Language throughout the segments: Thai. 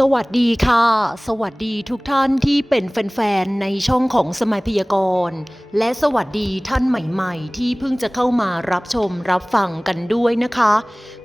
สวัสดีค่ะ สวัสดีทุกท่านที่เป็นแฟนๆในช่องของสมัยพยากรณ์และสวัสดีท่านใหม่ๆ ที่เพิ่งจะเข้ามารับชมรับฟังกันด้วยนะคะ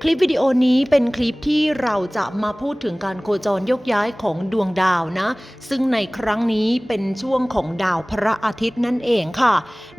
คลิปวิดีโอนี้เป็นคลิปที่เราจะมาพูดถึงการโคจรยกย้ายของดวงดาวนะ ซึ่งในครั้งนี้เป็นช่วงของดาวพระอาทิตย์นั่นเองค่ะ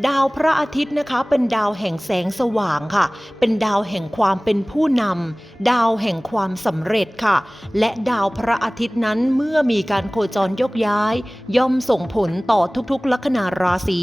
ดาวพระอาทิตย์นะคะ เป็นดาวแห่งแสงสว่างค่ะ เป็นดาวแห่งความเป็นผู้นำดาวแห่งความสำเร็จค่ะ และดาวพระอาทิตย์นั้นเมื่อมีการโคจรยกย้าย ย่อมส่งผลต่อทุกๆ ลัคนาราศี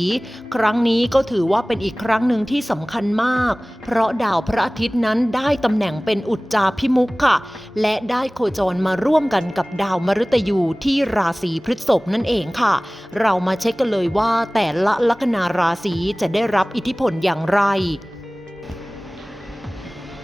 ครั้งนี้ก็ถือว่าเป็นอีกครั้งหนึ่งที่สำคัญมาก เพราะดาวพระอาทิตย์นั้นได้ตำแหน่งเป็นอุจจาพิมุขค่ะ และได้โคจรมาร่วมกันกับดาวมฤตยูที่ราศีพฤษภนั่นเองค่ะ เรามาเช็คกันเลยว่าแต่ละลัคนาราศีจะได้รับอิทธิพลอย่างไร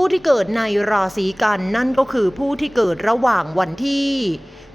ผู้ที่เกิดในราศีกันนั่นก็คือผู้ที่เกิดระหว่างวันที่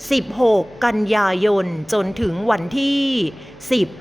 16 กันยายน จนถึงวันที่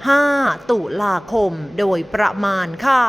15 ตุลาคมโดยประมาณค่ะ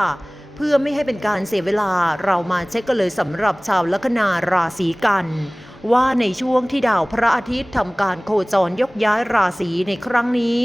เพื่อไม่ให้เป็นการเสียเวลาเรามาเช็คกันเลยสำหรับชาวลัคนาราศีกันว่าในช่วงที่ดาวพระอาทิตย์ทำการโคจรยกย้ายราศีในครั้งนี้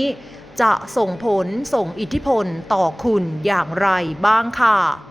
จะส่งผลส่งอิทธิพลต่อคุณอย่างไรบ้างค่ะ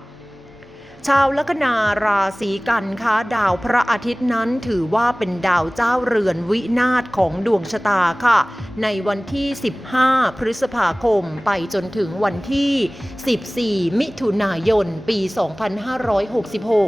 ชาวลัคนาราศีกันคะดาวพระอาทิตย์นั้นถือว่าเป็นดาวเจ้าเรือนวินาศของดวงชะตาค่ะ ในวันที่ 15 พฤษภาคมไปจนถึงวันที่ 14 มิถุนายน ปี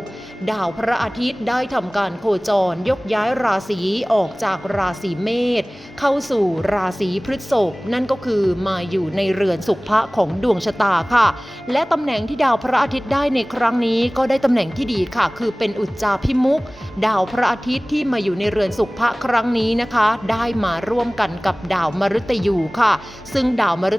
2566 ดาวพระอาทิตย์ได้ทำการโคจรยกย้ายราศีออกจากราศีเมษเข้าสู่ราศีพฤษภนั่นก็คือมาอยู่ในเรือนสุภะของดวงชะตาค่ะ และตำแหน่งที่ดาวพระอาทิตย์ได้ในครั้งนี้ก็ได้ตำแหน่งที่ดีค่ะ คือเป็นอุจจาพิมุกดาวพระอาทิตย์ที่มาอยู่ในเรือนสุภะครั้งนี้นะคะ ได้มาร่วมกันกับดาวมฤตยูค่ะ ซึ่งดาวมฤ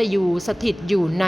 ตยูสถิตอยู่ใน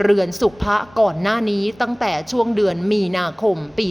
เรือนสุภะก่อนหน้านี้ตั้งแต่ช่วงเดือนมีนาคมปี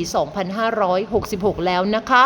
2566 แล้วนะคะ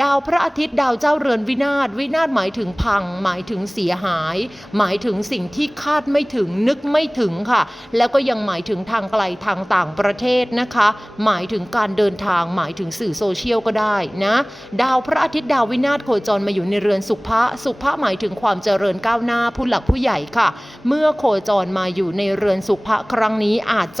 ดาวพระอาทิตย์ดาวเจ้าเรือนวินาศวินาศหมายถึงพัง หมายถึงเสียหาย หมายถึงสิ่งที่คาดไม่ถึงนึกไม่ถึงค่ะ แล้วก็ยังหมายถึงทางไกลทางต่างประเทศนะคะ หมายถึงการเดินทางหมายถึงสื่อโซเชียลก็ได้นะ ดาวพระอาทิตย์ดาววินาศโคจรมาอยู่ในเรือนสุภะสุภะหมายถึงความเจริญก้าวหน้าผู้หลักผู้ใหญ่ค่ะ เมื่อโคจรมาอยู่ในเรือนสุภะครั้งนี้อาจจ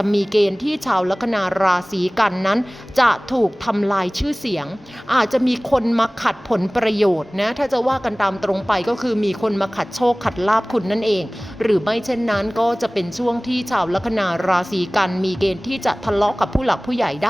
ะมีเกณฑ์ที่ชาวลัคนาราศีกันนั้น จะถูกทำลายชื่อเสียง อาจจะมีคนมาขัดผลประโยชน์นะถ้าจะว่ากันตามตรงไปก็คือมีคนมาขัดโชคขัดลาบคุณนั่นเอง หรือไม่เช่นนั้นก็จะเป็นช่วงที่ชาวลัคนาราศีกันมีเกณฑ์ที่จะทะเลาะกับผู้หลักผู้ใหญ่ได้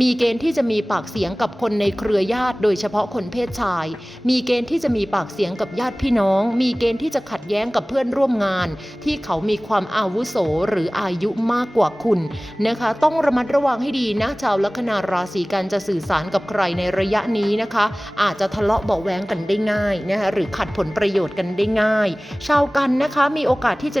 มีเกณฑ์ที่จะมีปากเสียงกับคนในเครือญาติ โดยเฉพาะคนเพศชาย มีเกณฑ์ที่จะมีปากเสียงกับญาติพี่น้อง มีเกณฑ์ที่จะขัดแย้งกับเพื่อนร่วมงาน ที่เขามีความอาวุโสหรืออายุมากกว่าคุณนะคะ ต้องระมัดระวังให้ดีนะชาวลัคนาราศีกันจะสื่อสารกับใครในระยะนี้นะคะ อาจจะทะเลาะเบาแวงกันได้ง่ายนะคะหรือขัดผลประโยชน์กันได้ง่าย ชาวกันนะคะมีโอกาสที่จะ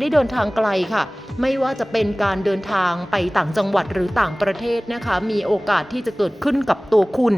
ได้เดินทางไกลค่ะ ไม่ว่าจะเป็นการเดินทางไปต่างจังหวัดหรือต่างประเทศนะคะมีโอกาสที่จะเกิดขึ้นกับตัวคุณ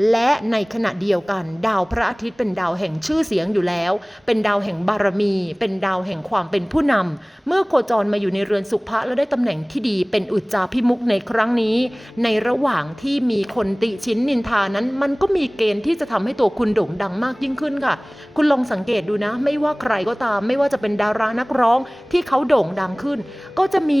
และในขณะเดียวกัน ดาวพระอาทิตย์เป็นดาวแห่งชื่อเสียงอยู่แล้ว เป็นดาวแห่งบารมี เป็นดาวแห่งความเป็นผู้นำเมื่อโคจรมาอยู่ในเรือนสุภะแล้วได้ตำแหน่งที่ดี เป็นอุจจาพิมุกในครั้งนี้ ในระหว่างที่มีคนติชินนินทานั้น มันก็มีเกณฑ์ที่จะทำให้ตัวคุณโด่งดังมากยิ่งขึ้นค่ะ คุณลองสังเกตดูนะ ไม่ว่าใครก็ตาม ไม่ว่าจะเป็นดารานักร้องที่เขาโด่งดังขึ้น ก็จะมี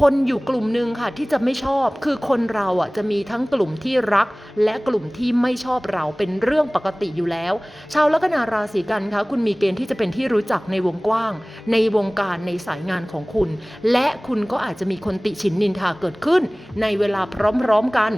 คนอยู่กลุ่มหนึ่งค่ะที่จะไม่ชอบ คือคนเราอะจะจะมีทั้งกลุ่มที่รัก และกลุ่มที่ไม่ชอบเราเป็นเรื่องปกติอยู่แล้ว ชาวลัคนาราศีกันคะคุณมีเกณฑ์ที่จะเป็นที่รู้จักในวงกว้าง ในวงการในสายงานของคุณ และคุณก็อาจจะมีคนติฉินนินทาเกิดขึ้น ในเวลาพร้อมๆกัน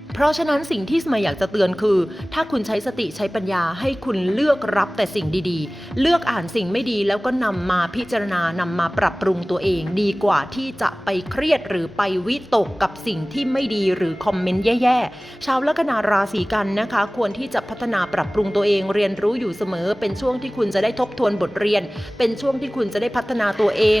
เพราะฉะนั้นสิ่งที่สมัยอยากจะเตือนคือ ถ้าคุณใช้สติใช้ปัญญาให้คุณเลือกรับแต่สิ่งดีๆ เลือกอ่านสิ่งไม่ดีแล้วก็นำมาพิจารณานำมาปรับปรุงตัวเอง ดีกว่าที่จะไปเครียดหรือไปวิตกกับสิ่งที่ไม่ดีหรือคอมเมนต์แย่ๆ ชาวลัคนาราศีกันนะคะ ควรที่จะพัฒนาปรับปรุงตัวเองเรียนรู้อยู่เสมอ เป็นช่วงที่คุณจะได้ทบทวนบทเรียน เป็นช่วงที่คุณจะได้พัฒนาตัวเอง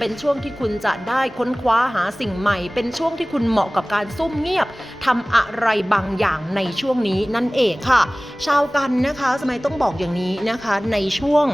เป็นช่วงที่คุณจะได้ค้นคว้าหาสิ่งใหม่ เป็นช่วงที่คุณเหมาะกับการซุ่มเงียบทำอะไรบางอย่างในช่วงนี้นั่นเองค่ะ ชาวกันนะคะสมัยต้องบอกอย่างนี้นะคะในช่วง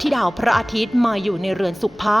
ที่ดาวพระอาทิตย์มาอยู่ในเรือนสุภะ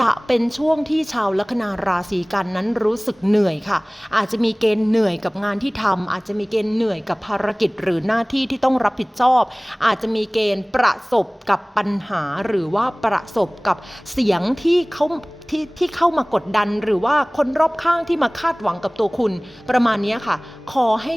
จะเป็นช่วงที่ชาวลัคนาราศีกันนั้นรู้สึกเหนื่อยค่ะ อาจจะมีเกณฑ์เหนื่อยกับงานที่ทำอาจจะมีเกณฑ์เหนื่อยกับภารกิจหรือหน้าที่ที่ต้องรับผิดชอบ อาจจะมีเกณฑ์ประสบกับปัญหาหรือว่าประสบกับเสียงที่เขา ที่ที่เข้ามากดดันหรือว่าคนรอบข้างที่มาคาดหวังกับตัวคุณ ประมาณนี้ค่ะ ขอให้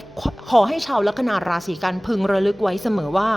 ขอให้ชาวลัคนาราศีกันพึงระลึกไว้เสมอว่า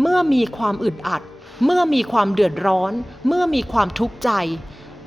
เมื่อมีความอึดอัด เมื่อมีความเดือดร้อน เมื่อมีความทุกข์ใจ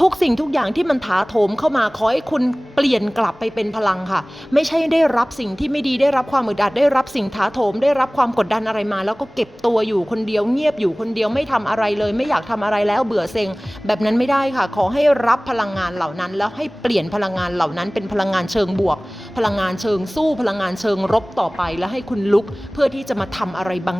ทุกสิ่งทุกอย่างที่มันถาโถมเข้ามาขอให้คุณเปลี่ยนกลับไปเป็นพลังค่ะ ไม่ใช่ได้รับสิ่งที่ไม่ดีได้รับความอึดอัดได้รับสิ่งถาโถม ได้รับความกดดันอะไรมา แล้วก็เก็บตัวอยู่คนเดียวเงียบอยู่คนเดียวไม่ทำอะไรเลย ไม่อยากทำอะไรแล้วเบื่อเซ็ง แบบนั้นไม่ได้ค่ะ ขอให้รับพลังงานเหล่านั้น แล้วให้เปลี่ยนพลังงานเหล่านั้น เป็นพลังงานเชิงบวก พลังงานเชิงสู้ พลังงานเชิงรบต่อไป แล้วให้คุณลุกเพื่อที่จะมาทำอะไรบาง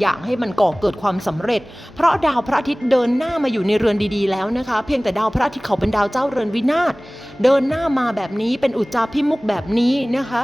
อย่างให้มันก่อเกิดความสำเร็จ เพราะดาวพระอาทิตย์เดินหน้ามาอยู่ในเรือนดีๆแล้วนะคะ เพียงแต่ดาวพระอาทิตย์เขาเป็นดาวเจ้าเรือนวินาศเดินหน้ามาแบบนี้เป็นอุจจาพิมุกแบบนี้นะคะ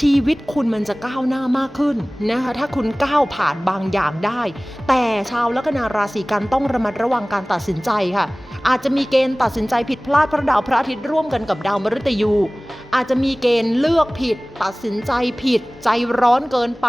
ชีวิตคุณมันจะก้าวหน้ามากขึ้นนะคะถ้าคุณก้าวผ่านบางอย่างได้ แต่ชาวลัคนาราศีกันต้องระมัดระวังการตัดสินใจค่ะ อาจจะมีเกณฑ์ตัดสินใจผิดพลาดเพราะดาวพระอาทิตย์ร่วมกันกับดาวมฤตยู อาจจะมีเกณฑ์เลือกผิด ตัดสินใจผิด ใจร้อนเกินไป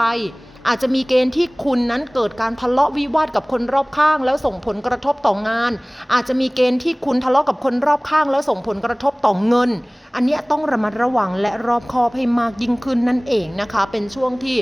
อาจจะมีเกณฑ์ที่คุณนั้นเกิดการทะเลาะวิวาทกับคนรอบข้าง แล้วส่งผลกระทบต่องาน อาจจะมีเกณฑ์ที่คุณทะเลาะกับคนรอบข้าง แล้วส่งผลกระทบต่อเงิน อันนี้ต้องระมัดระวังและรอบคอบให้มากยิ่งขึ้นนั่นเองนะคะ เป็นช่วงที่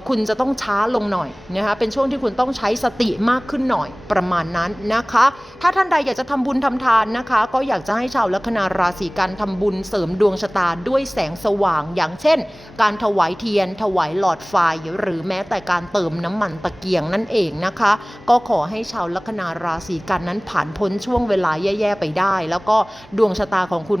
คุณจะต้องช้าลงหน่อยนะคะเป็นช่วงที่คุณต้องใช้สติมากขึ้นหน่อยประมาณนั้นนะคะ ถ้าท่านใดอยากจะทำบุญทำทานนะคะ ก็อยากจะให้ชาวลัคนาราศีกันทำบุญเสริมดวงชะตาด้วยแสงสว่าง อย่างเช่น การถวายเทียน ถวายหลอดไฟหรือแม้แต่การเติมน้ำมันตะเกียงนั่นเองนะคะ ก็ขอให้ชาวลัคนาราศีกันนั้นผ่านพ้นช่วงเวลาแย่ๆไปได้ แล้วก็ดวงชะตาของคุณ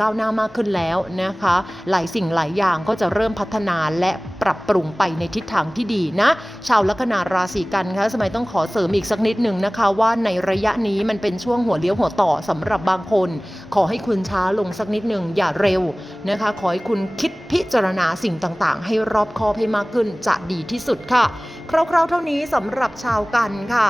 ก้าวหน้ามากขึ้นแล้วนะคะ หลายสิ่งหลายอย่างก็จะเริ่มพัฒนาและ ปรับปรุงไปในทิศทางที่ดีนะ ชาวลัคนาราศีกันคะสมัยต้องขอเสริมอีกสักนิดหนึ่งนะคะ ว่าในระยะนี้มันเป็นช่วงหัวเลี้ยวหัวต่อสำหรับบางคน ขอให้คุณช้าลงสักนิดหนึ่งอย่าเร็วนะคะ ขอให้คุณคิดพิจารณาสิ่งต่างๆ ให้รอบคอบให้มากขึ้นจะดีที่สุดค่ะ คร่าวๆ เท่านี้สำหรับชาวกันค่ะ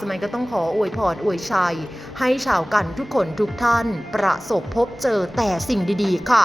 สมัยก็ต้องขออวยพรอวยชัย ให้ชาวกันทุกคนทุกท่านประสบพบเจอแต่สิ่งดีๆค่ะ